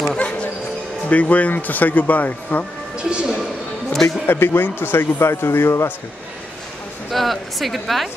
Well, big win to say goodbye, huh? A big, a big win to say goodbye to the Eurobasket. Uh, say goodbye.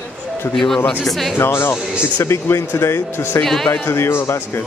To the You want me to Eurobasket. No, no. It's a big win today to say Yeah, goodbye yeah. to the Eurobasket.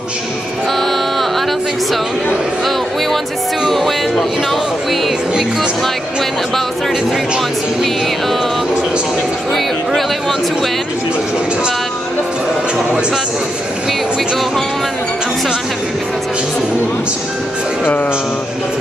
Uh, I don't think so. Uh, we wanted to win. You know, we we could like win about 33 points. We uh, we really want to win, but but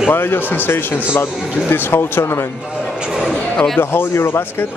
what are your sensations about this whole tournament? About the whole Eurobasket?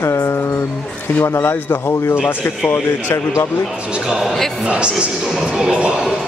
Um, can you analyze the whole Eurobasket for the Czech Republic? If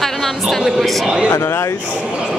I don't understand the question. Analyze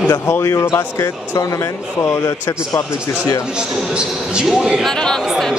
the whole Eurobasket tournament for the Czech Republic this year. I don't understand.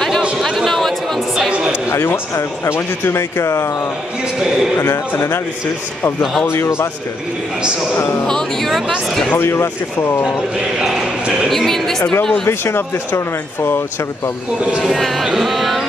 I don't I don't know what want. I, I, I want you to make uh, an, an analysis of the whole Eurobasket. Whole Eurobasket? The whole Eurobasket for You mean this a global tournament? vision of this tournament for Czech Republic. Yeah, um,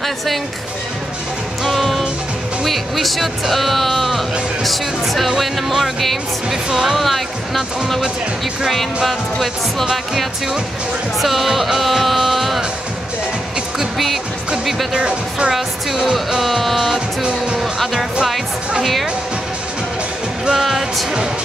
I think uh, we we should uh, should uh, win more games before, like not only with Ukraine but with Slovakia too. So be better for us to uh, to other fights here. But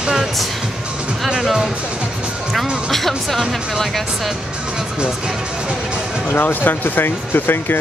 but I don't know. I'm I'm so unhappy, like I said, because of this game. And now it's time to think to think uh,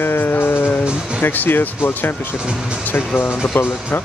next year's World Championship in Czech Republic. Huh?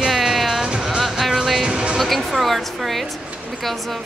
Yeah, yeah, yeah. I, I really looking forward for it because of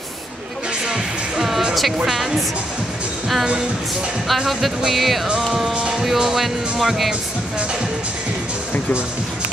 because of uh, Czech fans, and I hope that we uh, we will win more games. Thank you very much.